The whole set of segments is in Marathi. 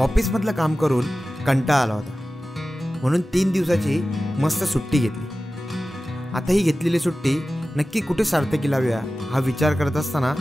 ऑफिसमधलं काम करून कंटाळा आला होता. म्हणून तीन दिवसाची मस्त सुट्टी घेतली. आता ही घेतलेली सुट्टी नक्की कुठे सार्थकी लावूया हा विचार करत असताना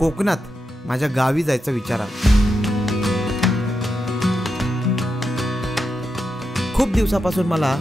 कोकणात माझ्या गावी जायचा विचार आला. खूप दिवसापासून मला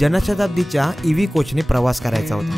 जनशताब्दीच्या ई व्ही कोचने प्रवास करायचा होता.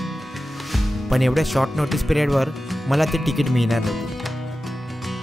पण एवढ्या शॉर्ट नोटीस पिरियडवर मला ते तिकीट मिळणार नव्हते.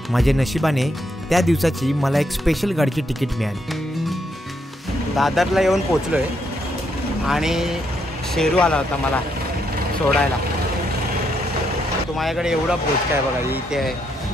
माझे नशिबाने त्या दिवसाची मला एक स्पेशल गाडीची तिकीट मिळाली. दादरला येऊन पोचलो आहे आणि शेरू आला होता मला सोडायला. तो माझ्याकडे एवढा पोचका आहे बघा इथे आहे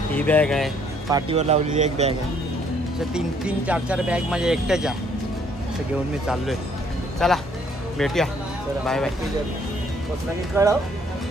ही बॅग आहे पाठीवर लावलेली एक बॅग आहे. असं तीन तीन चार चार बॅग माझ्या एकट्याच्या. असं घेऊन मी चाललो आहे चला. भेटूया बाय बाय कळव.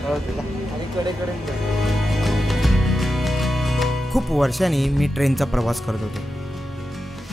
हो तुला. आणि कडे कडे खूप वर्षांनी मी ट्रेनचा प्रवास करत होतो.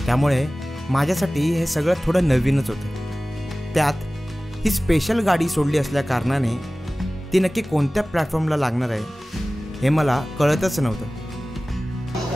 त्यामुळे माझ्यासाठी हे सगळं थोडं नवीनच होतं. त्यात ही स्पेशल गाडी सोडली असल्या कारणाने ती नक्की कोणत्या प्लॅटफॉर्मला लागणार आहे हे मला कळतच नव्हतं.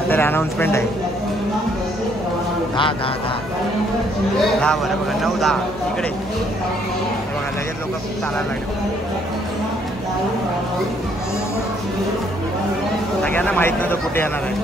तर अनाऊन्समेंट आहे. दहा दहा दहा. दहा बरं बघा नऊ दहा. इकडे. बघा लगेच लोक चालायला लागले. सगळ्यांना माहीत नव्हतं कुठे येणार आहे.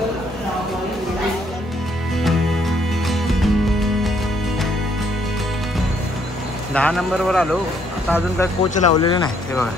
दहा नंबरवर आलो. आता अजून काय कोच लावलेले नाही ते बघा.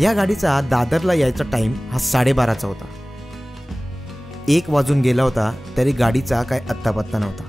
या गाडीचा दादरला यायचा टाईम हा साडेबाराचा होता. एक वाजून गेला होता तरी गाडीचा काय आत्तापत्ता नव्हता.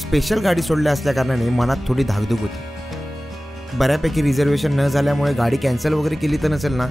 स्पेशल गाडी सोडल्या असल्या कारणाने मनात थोडी धाकधूक होती. बऱ्यापैकी रिझर्वेशन न झाल्यामुळे गाडी कॅन्सल वगैरे केली तर नसेल ना?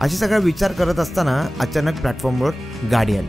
अशी सगळा विचार करत असताना अचानक प्लॅटफॉर्मवर गाडी आली.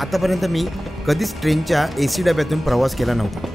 आतापर्यंत मी कधीच ट्रेनच्या ए सी डब्यातून प्रवास केला नव्हता.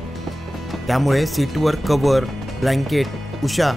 त्यामुळे सीटवर कवर ब्लँकेट उषा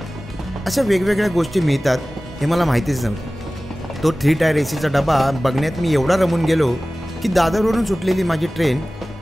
अशा वेगवेगळ्या गोष्टी मिळतात हे मला माहितीच नव्हतं. तो थ्री टायर ए सीचा डबा बघण्यात मी एवढा रमून गेलो की दादरवरून सुटलेली माझी ट्रेन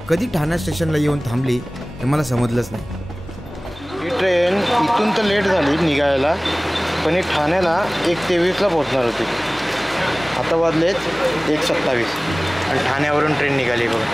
कधी ठाणा स्टेशनला येऊन थांबली हे मला समजलंच नाही. ही ट्रेन इथून तर लेट झाली निघायला पण ही ठाण्याला एक तेवीसला पोहोचणार होती. आता वाजलेच एक सत्तावीस. आणि ठाण्यावरून ट्रेन निघाली बघा.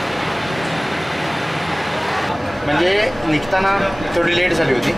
म्हणजे निघताना थोडी लेट झाली होती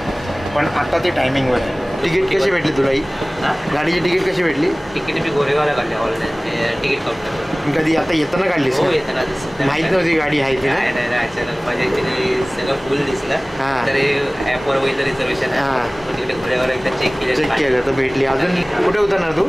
पण आता ती टायमिंगवर आहे. तिकीट कशी भेटली तुला ही? गाडीची तिकीट कशी भेटली? तिकीट मी गोरेगावला काढले ऑनलाईन तिकीट काउंटर कधी आता येताना काढलीस हो माहीत नव्हती गाडी आहे ती ना? अचानक माझ्या सगळं फुल दिसलं. हा. तर ॲपवर वगैरे रिझर्वेशन हा. तिकडे गोरेगावला एकदा चेक केलं चेक केलं तर भेटली. अजून कुठे उतरणार तू?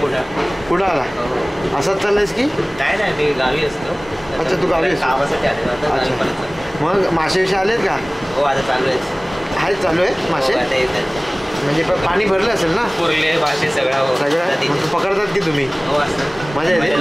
कुठं कुठं आला हो. असंच चाललंयस की? नाही नाही मी गावी असतो. अच्छा, तू गावी? कामासाठी आले. मग मासे विषय आलेत का? हो आता चालू आहे चालू आहे मासे? हो, येतात म्हणजे पाणी भरलं असेल ना? कुर्ले भाषे सगळा हो. सगळं? पकडतात की तुम्ही? हो मजा येते?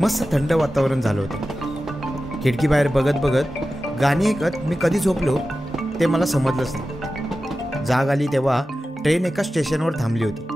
मस्त थंड वातावरण झालं होतं. खिडकीबाहेर बघत बघत गाणी ऐकत मी कधी झोपलो ते मला समजलंच नाही. जाग आली तेव्हा ट्रेन एका स्टेशनवर थांबली होती.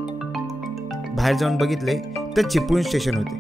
बाहेर जाऊन बघितले तर चिपळूण स्टेशन होते.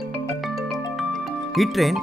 ही ट्रेन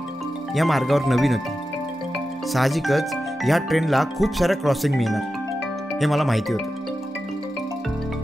या मार्गावर नवीन होती. साहजिकच या ट्रेनला खूप साऱ्या क्रॉसिंग मिळणार. हे मला माहिती होतं.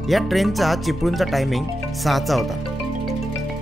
या ट्रेनचा चिपळूणचा टायमिंग सहाचा होता.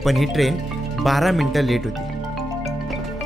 पण ही ट्रेन बारा मिनटं लेट होती.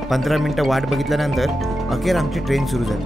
पंधरा मिनटं वाट बघितल्यानंतर अखेर आमची ट्रेन सुरू झाली.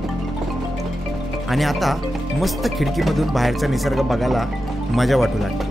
आणि आता मस्त खिडकीमधून बाहेरचा निसर्ग बघायला मजा वाटू लागली.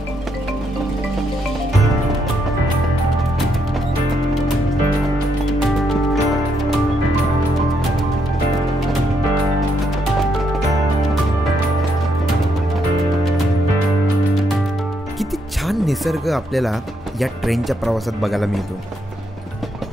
निसर्ग आपल्याला या ट्रेनच्या प्रवासात बघायला मिळतो.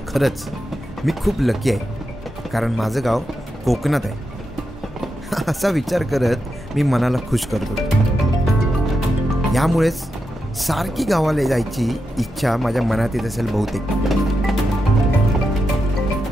खरंच मी खूप लकी आहे कारण माझं गाव कोकणात आहे. असा विचार करत मी मनाला खुश करतो. यामुळेच सारखी गावाला जायची इच्छा माझ्या मनात येत असेल बहुतेक.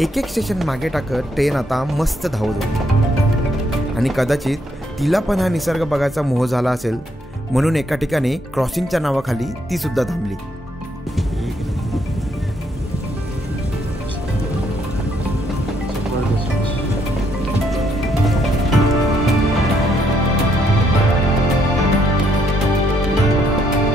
एक एक स्टेशन मागे टाकत ट्रेन आता मस्त धावत होती. आणि कदाचित तिला पण हा निसर्ग बघायचा मोह झाला असेल म्हणून एका ठिकाणी क्रॉसिंगच्या नावाखाली ती सुद्धा थांबली.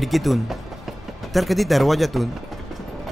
खिडकीतून तर कधी दरवाजातून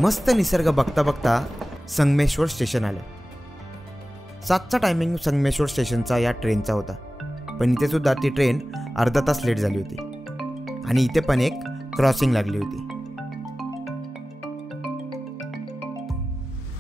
मस्त निसर्ग बघता बघता संगमेश्वर स्टेशन आलं. सातचा टायमिंग संगमेश्वर स्टेशनचा या ट्रेनचा होता. पण इथे सुद्धा ती ट्रेन अर्धा तास लेट झाली होती. आणि इथे पण एक क्रॉसिंग लागली होती.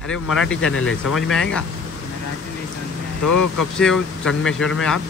अरे मराठी चैनल है समझ में आएगा? मराठी नहीं समझ में आया तो कब से हो संगमेश्वर में आप?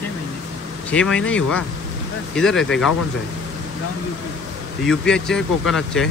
छः महीने छः महीने ही हुआ? इधर रहते? गाँव कौन सा है? गाँव यूपी। यूपी अच्छे है कोकण अच्छे है?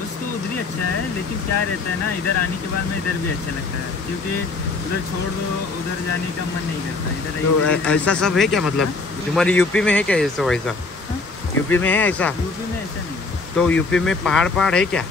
बस तो उधर ही अच्छा है लेकिन क्या रहता है ना इधर आने के बाद में इधर भी अच्छा लगता है क्योंकि उधर छोड़ दो उधर जाने का मन नहीं करता इधर तो इधर ऐसा सब है क्या मतलब? तुम्हारी यूपी में है क्या ये सब ऐसा? हाँ? यूपी में है ऐसा? यूपी में ऐसा नहीं तो यूपी में पहाड़ पहाड़ है क्या?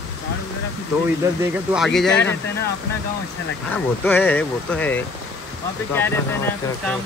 तो इधर है। देगा तो आगे जाएगा। रहता है ना अपना गाँव अच्छा लगता हाँ है। वो तो है वो तो है। वहाँ पे तो क्या रहता है ना अच्छा है, काम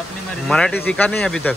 अपनी मराठी सीखा नहीं अभी तक।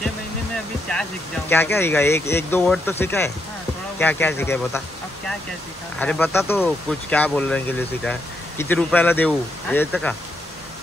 छः महीने में अभी क्या सीख जाऊँ क्या क्या सीखा? एक एक दो वर्ड तो सीखा है? हाँ क्या क्या सीखा। है बता? अब क्या क्या सीखा? अरे बता तो कुछ क्या बोलने के लिए सीखा आहे किती रुपयाला देऊ? येतं का?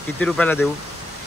किती रुपयाला देऊ?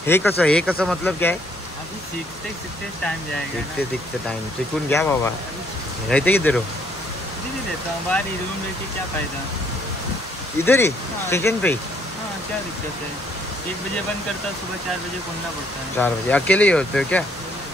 हे कसं हे कसं मतलब काय अभी सीखते सीखते टाइम जाएगा। शिकते शिकते टाइम शिकून घ्या बाबा? रहते किती रो सीख देता हूँ। बाहर रूम लेके क्या फ़ायदा? इधर ही? स्टेशन पे ही? हाँ क्या दिक्कत है? एक बजे बंद करता सुबह चार बजे खोलना पड़ता है। चार बजे। अकेले ही होते हो क्या?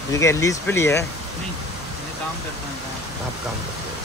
ये क्या लीज पे लिए आहे नहीं मैं काम करता हूँ आप काम करतो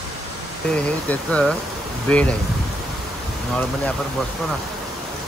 हे। हे त्याचं बेड आहे नॉर्मली आपण बसतो ना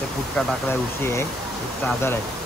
ते पुटका टाकलाय उशी आहे एक चादर आहे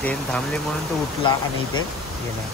ट्रेन थांबली म्हणून तो उठला आणि इथे गेला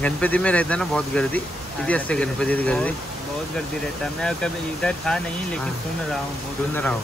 गणपती में रहता ना बहुत गर्दी। किती असते गणपतीत गर्दी? बहुत गर्दी रहता है। मैं कभी इधर था नहीं लेकिन हाँ। सुन रहा हूँ सुन रहा हूँ।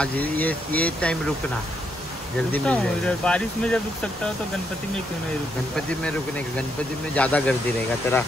आज ये ये टाइम रुकना। जल्दी मिल जाएगा। बारिश में जब रुक सकता हूँ तो गणपति में क्यों नहीं रुक गणपति में रुकने का गणपति में ज़्यादा गर्दी रहेगा तेरा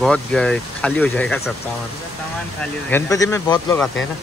बहुत खाली हो जाएगा सब सामान। सामान खाली रहेगा गणपति में बहुत लोग आते हैं ना।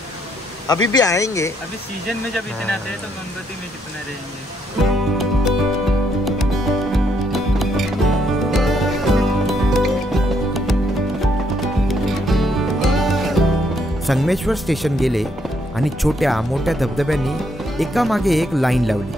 अभी भी आएँगे। अभी सीज़न में जब इतना हाँ। थे तो गणपति में कितना रहेंगे? संगमेश्वर स्टेशन गेले आणि छोट्या मोठ्या धबधब्यांनी एकामागे एक लाईन लावली.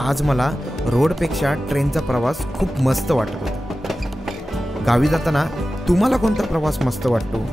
आज मला रोडपेक्षा ट्रेनचा प्रवास खूप मस्त वाटत. होता गावी जाताना तुम्हाला कोणता प्रवास मस्त वाटतो?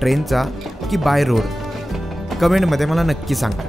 ट्रेनचा की बाय रोड? कमेंटमध्ये मला नक्की सांगा.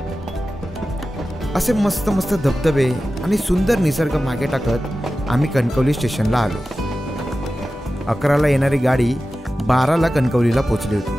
असे मस्त मस्त धबधबे आणि सुंदर निसर्ग मागे टाकत आम्ही कणकवली स्टेशनला आलो. अकराला येणारी गाडी बाराला कणकवलीला पोचली होती.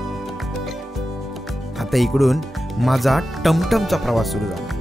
आता इकडून माझा टमटमचा प्रवास सुरू झाला.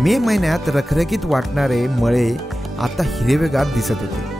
मे महिन्यात रखरखीत वाटणारे मळे आता हिरवेगार दिसत होते.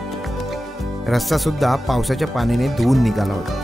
रस्ता सुद्धा पावसाच्या पाण्याने धुवून निघाला होता.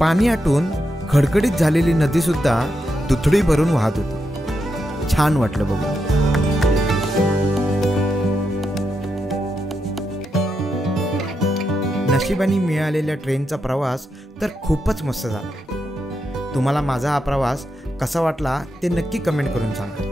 पाणी आटून खडखडीत झालेली नदी सुद्धा दुथडी भरून वाहत होती. छान वाटलं बघून. नशिबाने मिळालेल्या ट्रेनचा प्रवास तर खूपच मस्त झाला. तुम्हाला माझा हा प्रवास कसा वाटला ते नक्की कमेंट करून सांगा.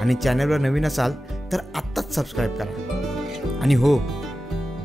आणि चॅनलवर नवीन असाल तर आत्ताच सबस्क्राईब करा. आणि हो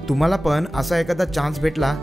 तुम्हाला पण असा एखादा चान्स भेटला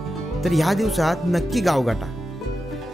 तर ह्या दिवसात नक्की गाव गाठा.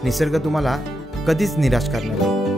निसर्ग तुम्हाला कधीच निराश करणार नाही.